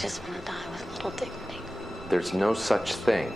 just want to die with a little dignity. There's no such thing.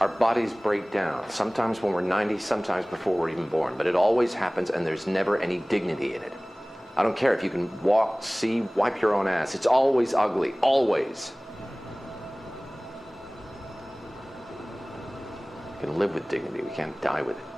Our bodies break down, sometimes when we're 90, sometimes before we're even born, but it always happens and there's never any dignity in it. I don't care if you can walk, see, wipe your own ass. It's always ugly, always. We can live with dignity, we can't die with it.